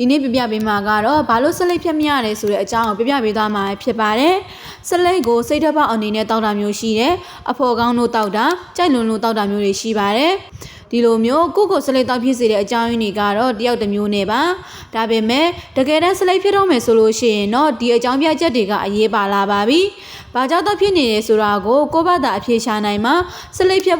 ဒီနေ့ပြပြပေးမှာကတော့ဘာလို့ဆက်လက်ဖြတ်မရလဲဆိုတဲ့အကြောင်းကိုပြပြပေးသွားမှာဖြစ်ပါတယ်။ဆက်လက်ကိုစိတ်ဓာတ်ပေါက်အနေနဲ့တောက်တာမျိုးရှိတယ်။အဖော်ကောင်းတို့တောက်တာကြိုက်လွန်လို့တောက်တာမျိုးတွေရှိပါတယ်။ဒီလိုမျိုးကိုယ့်ကိုယ်ဆက်လက်တောက်ဖြစ်စေတဲ့အကြောင်းရင်းတွေကတော့တယောက်တစ်မျိုးနဲ့ပါ။ဒါပေမဲ့တကယ်တမ်းဆက်လက်ဖြစ်တော့မယ်ဆိုလို့ရှိရင်တော့ဒီအကြောင်းပြချက်တွေကအရေးပါလာပါပြီ။ဘာကြောင့်တော့ဖြစ်နေလဲဆိုတာကိုကိုယ့်ဘာသာအဖြေရှာနိုင်မှာဆက်လက်ဖြတ်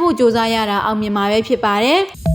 ဖို့ကြိုးစားရတာအောင်မြင်မှာပဲဖြစ်ပါတယ်။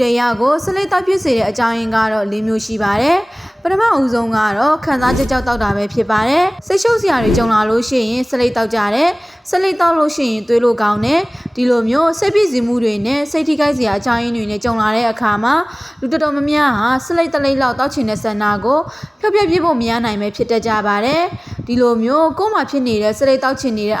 တရားကိုစလိတ်တောက်ဖြစ်စေတဲ့အကြောင်းရင်းကတော့၄မျိုးရှိပါတယ်။ပထမအဦးဆုံးကတော့ခံစားချက်ကြောက်တောက်တာပဲဖြစ်ပါတယ်။စိတ်ရှုပ်စရာတွေကြုံလာလို့ရှိရင်စလိတ်တောက်ကြတယ်။စလိတ်တောက်လို့ရှိရင်သွေးလို့ကောင်းတယ်။ဒီလိုမျိုးစိတ်ပြည့်စည်မှုတွေနဲ့စိတ်ထိခိုက်စရာအကြောင်းရင်းတွေနဲ့ကြုံလာတဲ့အခါမှာလူတော်တော်များများဟာစလိတ်တလိတ်လောက်တောက်ချင်တဲ့ဆန္ဒကိုဖြောပြပြဖို့မရနိုင်ပဲဖြစ်တတ်ကြပါတယ်။ ဒီလိုမျိုးကိုယ်မှာဖြစ်နေတဲ့စလိတ်တောက်ချင်နေတဲ့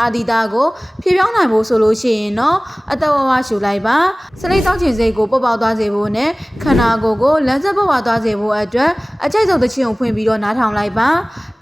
အာဒီတာကိုဖြေပြောင်းနိုင်ဖို့ဆိုလို့ရှိရင်တော့အတဝဝရှူလိုက်ပါစလိတ်တောက်ချင်စိတ်ကိုပုတ်ပေါက်သွားစေဖို့နဲ့ခန္ဓာကိုယ်ကိုလမ်းဆက်ပုတ်ပေါက်သွားစေဖို့အတွက်အကြိုက်ဆုံးသချင်းကိုဖွင့်ပြီးတော့နားထောင်လိုက်ပါ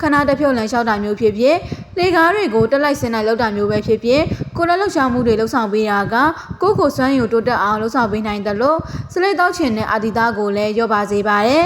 ခန္ဓာတစ်ဖြုတ်လန်လျှောက်တာမျိုးဖြစ်ဖြစ်လေကားတွေကိုတက်လိုက်ဆင်းလိုက်လောက်တာမျိုးပဲဖြစ်ဖြစ်ကိုယ်လည်းလှုပ်ရှားမှုတွေလှုပ်ဆောင်ပေးတာကကိုယ့်ကိုယ်စွမ်းရည်တိုးတက်အောင်လှုပ်ဆောင်ပေးနိုင်တယ်လို့စလိတ်တောက်ချင်တဲ့အာဒီတာကိုလည်းရောပါစေပါတယ်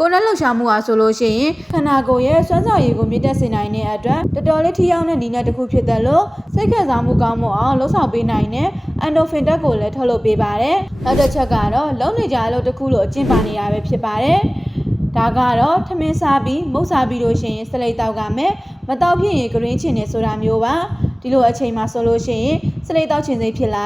ကိုယ်နဲ့လှုပ်ရှားမှုဟာဆိုလို့ရှိရင်ခန္ဓာကိုယ်ရဲ့စွမ်းဆောင်ရည်ကိုမြင့်တက်စေနိုင်တဲ့အတွက်တော်တော်လေးထိရောက်တဲ့နည်းနဲ့တစ်ခုဖြစ်တယ်လို့စိတ်ခံစားမှုကောင်းမှုအောင်လှုပ်ဆောင်ပေးနိုင်တဲ့အန်ဒိုဖင်တက်ကိုလည်းထုတ်လုပ်ပေးပါတယ်။နောက်တစ်ချက်ကတော့လုံနေကြအလုပ်တစ်ခုလို့အကျင့်ပါနေတာပဲဖြစ်ပါတယ်။ဒါကတော့ထမင်းစားပြီးမုတ်စားပြီးလို့ရှိရင်စလိတ်တောက်ကမယ်မတောက်ဖြစ်ရင်ဂရင်းချင်နေဆိုတာမျိုးပါဒီလိုအချိန်မှာဆိုလို့ရှိရင်စလိတ်တောက်ချင်စိတ်ဖြစ်လာ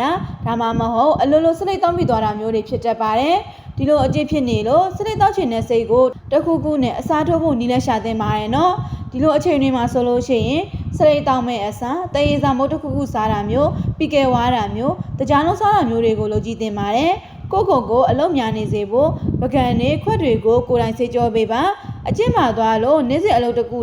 တာဒါမှမဟုတ်အလိုလိုစလိတ်တောက်ပြီးသွားတာမျိုးတွေဖြစ်တတ်ပါတယ်။ ဒီလိုအကျင့်ဖြစ်နေလို့စနစ်တောက်ချင်တဲ့စိတ်ကိုတစ်ခုခုနဲ့အစားထိုးဖို့နီးလက်ရှာသင်ပါတယ်နော်ဒီလိုအချိန်တွေမှာဆိုလို့ရှိရင်စရိတ်တောက်မဲ့အစားတရေစာမုတ်တစ်ခုခုစားတာမျိုးပီကယ်ဝါတာမျိုးတကြားလုံးစားတာမျိုးတွေကိုလုပ်ကြည့်သင်ပါတယ်ကိုကိုကိုအလုံးများနေစေဖို့ပကံနဲ့ခွက်တွေကိုကိုယ်တိုင်စေကြောပေးပါအကျင့်မှာသွားလို့နေ့စဉ်အလုပ်တစ်ခု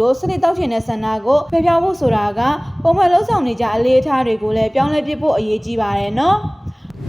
လို့စနစ်တောက်ချင်တဲ့ဆန္ဒကိုဖျော်ဖြောင်းဖို့ဆိုတာကပုံမှန်လှုပ်ဆောင်နေကြအလေးအထားတွေကိုလည်းပြောင်းလဲပြဖို့အရေးကြီးပါတယ်နော်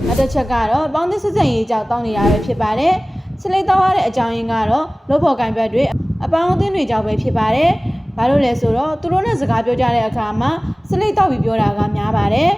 နောက်တစ်ချက်ကတော့ပေါင်းသစ်စစ်စင်ရေးကြောင့်တောင်းနေတာပဲဖြစ်ပါတယ်စလိတ်တောက်ရတဲ့အကြောင်းရင်းကတော့လုပ်ဖို့ကင်ဘက်တွေအပေါင်းအသင်းတွေကြောင့်ပဲဖြစ်ပါတယ်ဘာလို့လဲဆိုတော့သူတို့နဲ့စကားပြောကြတဲ့အခါမှာစလိတ်တောက်ပြီးပြောတာကများပါတယ်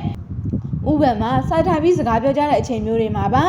ဥပမာစိုက်ထားပြီးစကားပြောကြတဲ့အချိန်မျိုးတွေမှာပါ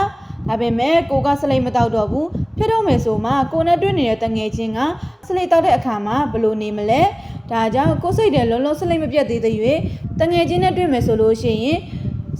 ဒါပေမဲ့ကိုကစလိတ်မတောက်တော့ဘူးဖြစ်တော့မယ်ဆိုမှကိုနဲ့တွေ့နေတဲ့တငယ်ချင်းကစလိတ်တောက်တဲ့အခါမှာဘယ်လိုနေမလဲဒါကြောင့်ကိုစိတ်တယ်လုံးလုံးစလိတ်မပြတ်သေးတဲ့၍တငယ်ချင်းနဲ့တွေ့မယ်ဆိုလို့ရှိရင်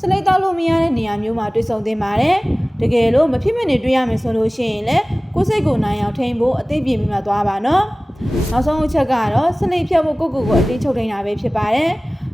စလိတ်တောက်လို့မရတဲ့နေရာမျိုးမှာတွေ့ဆုံသင်ပါတယ်တကယ်လို့မဖြစ်မနေတွေ့ရမယ်ဆိုလို့ရှိရင်လည်းကိုစိတ်ကိုနိုင်အောင်ထိန်းဖို့အသိပြင်းပြီးမှသွားပါနော်နောက်ဆုံးအချက်ကတော့စလိတ်ဖြတ်ဖို့ကိုကိုကိုအတင်းချုပ်ထိန်းတာပဲဖြစ်ပါတယ်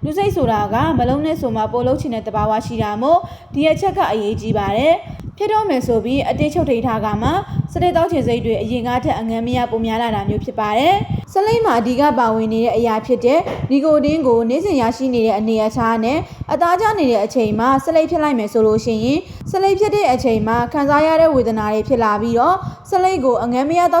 လူစိတ်ဆိုတာကမလုံးနဲ့ဆိုမှပိုလုံးချင်တဲ့တဘာဝရှိတာမို့ဒီအချက်ကအရေးကြီးပါတယ်ဖြစ်တော့မယ်ဆိုပြီးအတိတ်ချုပ်ထိန်ထားကမှစတဲ့တောက်ချင်စိတ်တွေအရင်ကထက်အငန်းမရပုံများလာတာမျိုးဖြစ်ပါတယ်။ စလိမ့်မှာအဓိကပါဝင်နေတဲ့အရာဖြစ်တဲ့နီကိုတင်းကိုနေ့စဉ်ရရှိနေတဲ့အနေအထားနဲ့အသားကျနေတဲ့အချိန်မှာစလိပ်ဖြစ်လိုက်မယ်ဆိုလို့ရှိရင်စလိပ်ဖြစ်တဲ့အချိန်မှာခံစားရတဲ့ဝေဒနာတွေဖြစ်လာပြီးတော့စလိပ်ကိုအငန်းမရတော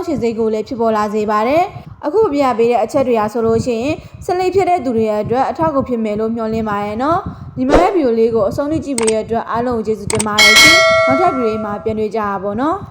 က်ချင်စိတ်ကိုလည်းဖြစ်ပေါ်လာစေပါတယ်။အခုပြပေးတဲ့အချက်တွေအားဆိုလို့ရှိရင်စလိပ်ဖြစ်တဲ့သူတွေရဲ့အတွက်အထောက်အကူဖြစ်မယ်လို့မျှော်လင့်ပါရဲ့နော်။ဒီမရဲ့ဗီဒီယိုလေးကိုအဆုံးထိကြည့်ပေးတဲ့အတွက်အားလုံးကိုကျေးဇူးတင်ပါတယ်ရှင်။နောက်ထပ်ဗီဒီယိုမှာပြန်တွေ့ကြပါဘောနော်။